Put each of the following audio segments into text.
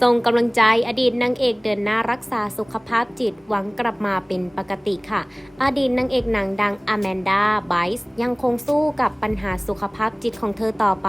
ส่งกำลังใจอดีตนางเอกเดินหน้ารักษาสุขภาพจิตหวังกลับมาเป็นปกติค่ะ อดีตนางเอกหนังดังอแมนดาไบส์ยังคงสู้กับปัญหาสุขภาพจิตของเธอต่อไป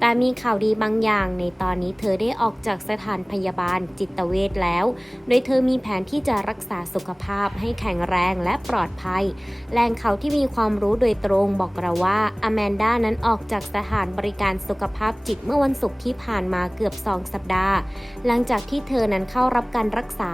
แต่มีข่าวดีบางอย่างในตอนนี้เธอได้ออกจากสถานพยาบาลจิตเวชแล้ว โดยเธอมีแผนที่จะรักษาสุขภาพให้แข็งแรงและปลอดภัย แหล่งข่าวที่มีความรู้โดยตรงบอกเราว่าอแมนดานั้นออกจากสถานบริการสุขภาพจิตเมื่อวันศุกร์ที่ผ่านมาเกือบ 2 สัปดาห์หลังจากที่เธอนั้นเข้ารับการรักษา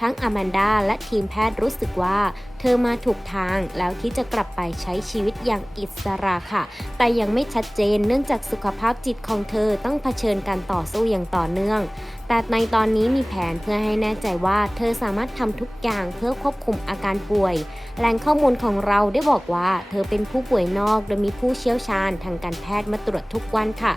ทั้งอแมนดาและทีมแพทย์รู้สึกว่า เธอมาถูกทางแล้วที่จะกลับไปใช้ชีวิตอย่างอิสระค่ะ แต่ยังไม่ชัดเจนเนื่องจากสุขภาพจิตของเธอต้องเผชิญการต่อสู้อย่างต่อเนื่อง แต่ในตอนนี้มีแผนเพื่อให้แน่ใจว่า เธอสามารถทำทุกอย่างเพื่อควบคุมอาการป่วย แหล่งข้อมูลของเราได้บอกว่า เธอเป็นผู้ป่วยนอกโดยมีผู้เชี่ยวชาญทางการแพทย์มาตรวจทุกวันค่ะ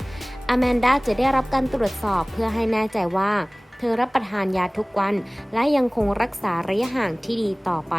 อแมนดาจะได้รับการตรวจสอบเพื่อให้แน่ใจว่า เธอรับประทานยาทุกวัน และยังคงรักษาระยะห่างที่ดีต่อไป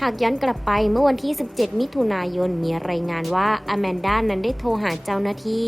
หากย้อนกลับไปเมื่อวันที่ 17 มิถุนายนมีรายงานว่าอแมนดานั้นได้โทรหาเจ้าหน้าที่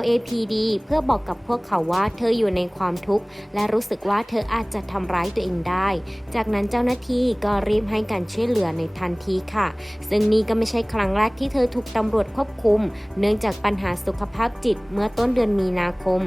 LAPD เพื่อบอกกับพวกเขาว่าเธออยู่ในความทุกข์และรู้สึกว่าเธออาจจะทำร้ายตัวเองได้ จากนั้นเจ้าหน้าที่ก็รีบให้การช่วยเหลือในทันทีค่ะ ซึ่งนี่ก็ไม่ใช่ครั้งแรกที่เธอถูกตำรวจควบคุม เนื่องจากปัญหาสุขภาพจิตเมื่อต้นเดือนมีนาคม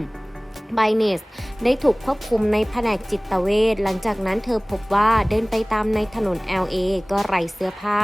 ไบเนสได้ถูกควบคุมในแผนกจิตเวชหลังจากนั้นเธอพบว่าเดินไปตามในถนน LA ก็ไร้เสื้อผ้า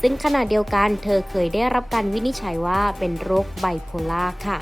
ซึ่งขณะเดียวกันเธอเคยได้รับการวินิจฉัยว่าเป็นโรคไบโพล่าค่ะ